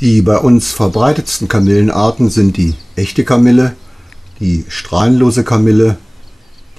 Die bei uns verbreitetsten Kamillenarten sind die Echte Kamille, die Strahlenlose Kamille,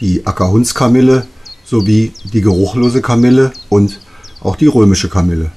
die Ackerhundskamille sowie die Geruchlose Kamille und auch die Römische Kamille.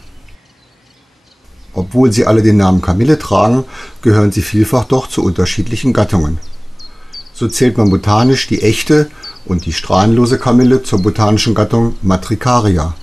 Obwohl sie alle den Namen Kamille tragen, gehören sie vielfach doch zu unterschiedlichen Gattungen. So zählt man botanisch die Echte und die Strahlenlose Kamille zur botanischen Gattung Matricaria,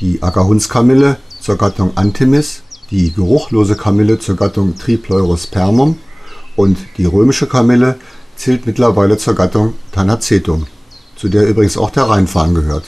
die Ackerhundskamille zur Gattung Anthemis die geruchlose Kamille zur Gattung Tripleurospermum und die Römische Kamille zählt mittlerweile zur Gattung Tanacetum, zu der übrigens auch der Rheinfarn gehört.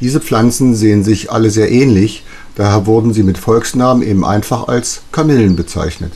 Diese Pflanzen sehen sich alle sehr ähnlich, daher wurden sie mit Volksnamen eben einfach als Kamillen bezeichnet.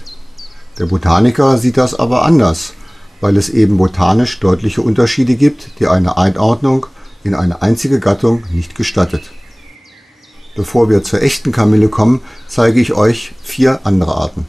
Der Botaniker sieht das aber anders, weil es eben botanisch deutliche Unterschiede gibt, die eine Einordnung in eine einzige Gattung nicht gestattet Bevor wir zur echten Kamille kommen, zeige ich euch vier andere Arten.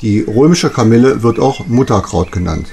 Die römische Kamille wird auch Mutterkraut genannt.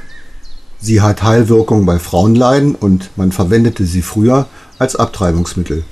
Sie hat Heilwirkung bei Frauenleiden und man verwendete sie früher als Abtreibungsmittel.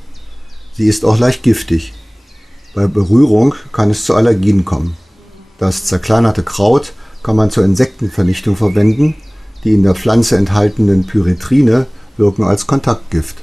Sie ist auch leicht giftig. Bei Berührung kann es zu Allergien kommen. Das zerkleinerte Kraut kann man zur Insektenvernichtung verwenden, die in der Pflanze enthaltenen Pyretrine wirken als Kontaktgift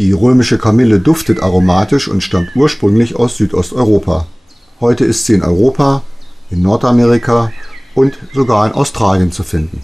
die Römische Kamille duftet aromatisch und stammt ursprünglich aus Südosteuropa. Heute ist sie in Europa, in Nordamerika und sogar in Australien zu finden.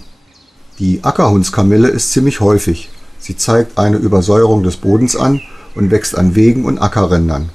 Die Ackerhundskamille ist ziemlich häufig. Sie zeigt eine Übersäuerung des Bodens an und wächst an Wegen und Ackerrändern.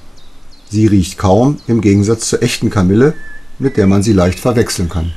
Sie riecht kaum, im Gegensatz zur echten Kamille, mit der man sie leicht verwechseln kann.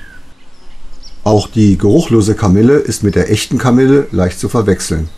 Auch die geruchlose Kamille ist mit der echten Kamille leicht zu verwechseln.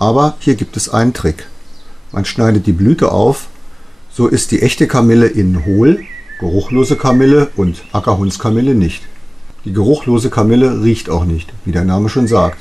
Aber hier gibt es einen Trick. Man schneidet die Blüte auf, so ist die echte Kamille innen hohl, geruchlose Kamille und Ackerhundskamille nicht. Die geruchlose Kamille riecht auch nicht, wie der Name schon sagt.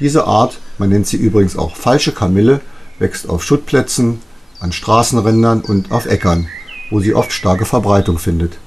Diese Art, man nennt sie übrigens auch falsche Kamille, wächst auf Schuttplätzen, an Straßenrändern und auf Äckern, wo sie oft starke Verbreitung findet.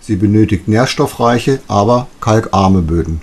Sie benötigt nährstoffreiche, aber kalkarme Böden.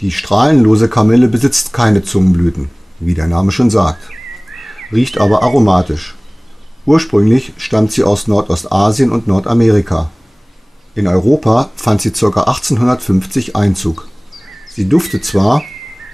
Die strahlenlose Kamille besitzt keine Zungenblüten wie der Name schon sagt, riecht aber aromatisch. Ursprünglich stammt sie aus Nordostasien und Nordamerika. In Europa fand sie ca. 1850 Einzug. Sie duftet zwar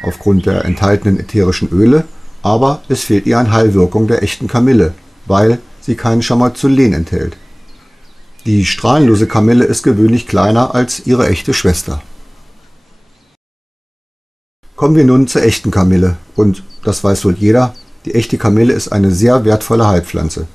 aufgrund der enthaltenen ätherischen Öle, aber es fehlt ihr an Heilwirkung der echten Kamille, weil sie kein Chamazolen enthält. Die strahlenlose Kamille ist gewöhnlich kleiner als ihre echte Schwester Kommen wir nun zur echten Kamille. Und das weiß wohl jeder, die echte Kamille ist eine sehr wertvolle Heilpflanze.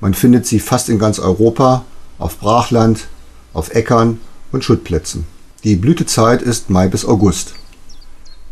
Man findet sie fast in ganz Europa, auf Brachland, auf Äckern und Schuttplätzen. Die Blütezeit ist Mai bis August.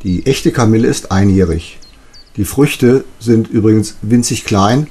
Die echte Kamille ist einjährig. Die Früchte sind übrigens winzig klein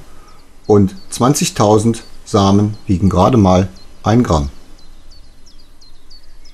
und 20.000 Samen wiegen gerade mal ein Gramm.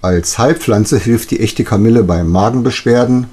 Als Heilpflanze hilft die echte Kamille bei Magenbeschwerden,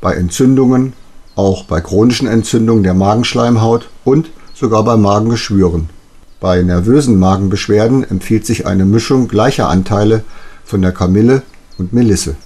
bei Entzündungen, auch bei chronischen Entzündungen der Magenschleimhaut und sogar bei Magengeschwüren. Bei nervösen Magenbeschwerden empfiehlt sich eine Mischung gleicher Anteile von der Kamille und Melisse.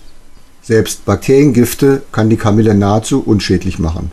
Selbst Bakteriengifte kann die Kamille nahezu unschädlich machen.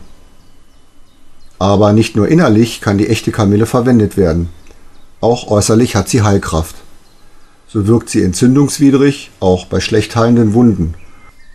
Aber nicht nur innerlich kann die echte Kamille verwendet werden. Auch äußerlich hat sie Heilkraft. So wirkt sie entzündungswidrig, auch bei schlecht heilenden Wunden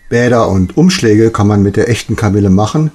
Bäder und Umschläge kann man mit der echten Kamille machen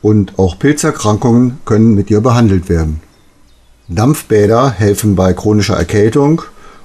und auch Pilzerkrankungen können mit ihr behandelt werden. Dampfbäder helfen bei chronischer Erkältung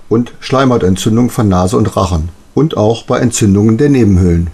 und Schleimhautentzündung von Nase und Rachen und auch bei Entzündungen der Nebenhöhlen.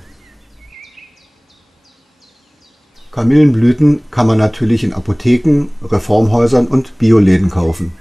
Kamillenblüten kann man natürlich in Apotheken, Reformhäusern und Bioläden kaufen.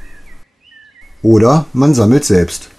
Oder man sammelt selbst.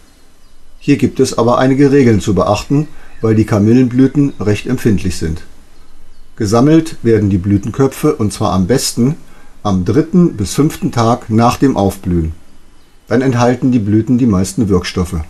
Hier gibt es aber einige Regeln zu beachten, weil die Kamillenblüten recht empfindlich sind. Gesammelt werden die Blütenköpfe und zwar am besten am dritten bis fünften Tag nach dem Aufblühen. Dann enthalten die Blüten die meisten Wirkstoffe.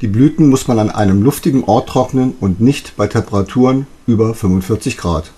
Die Blüten muss man an einem luftigen Ort trocknen und nicht bei Temperaturen über 45 Grad.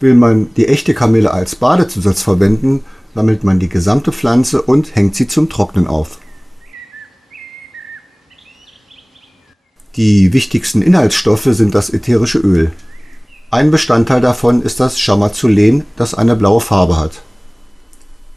Will man die echte Kamille als Badezusatz verwenden, sammelt man die gesamte Pflanze und hängt sie zum Trocknen auf. Die wichtigsten Inhaltsstoffe sind das ätherische Öl. Ein Bestandteil davon ist das Chamazolen, das eine blaue Farbe hat.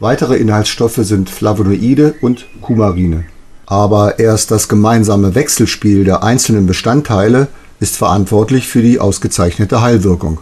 Weitere Inhaltsstoffe sind Flavonoide und Kumarine. Aber erst das gemeinsame Wechselspiel der einzelnen Bestandteile ist verantwortlich für die ausgezeichnete Heilwirkung.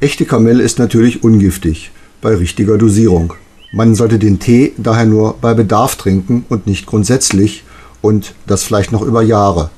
Echte Kamille ist natürlich ungiftig, bei richtiger Dosierung. Man sollte den Tee daher nur bei Bedarf trinken und nicht grundsätzlich und das vielleicht noch über Jahre.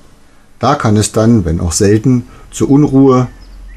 Da kann es dann, wenn auch selten, zu Unruhe,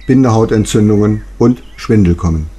Bindehautentzündungen und Schwindel kommen